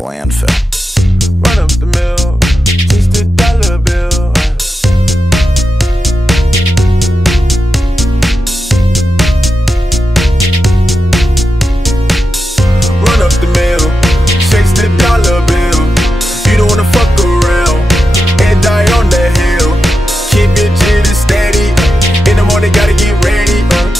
landfill.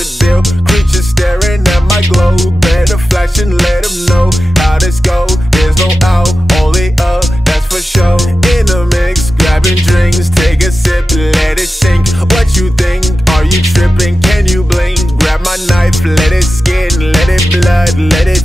The deal. Creatures staring at my glow. Better flash and let them know how this go. There's no out, only up, that's for sure. In the mix, grabbing drinks, take a sip, let it sink. What you think? Are you tripping? Can you blink? Grab my knife, let it skin, let it blood, let it